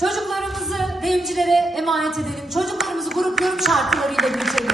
Çocuklarımızı deyimcilere emanet edelim. Çocuklarımızı grup yorum şarkılarıyla büyütelim.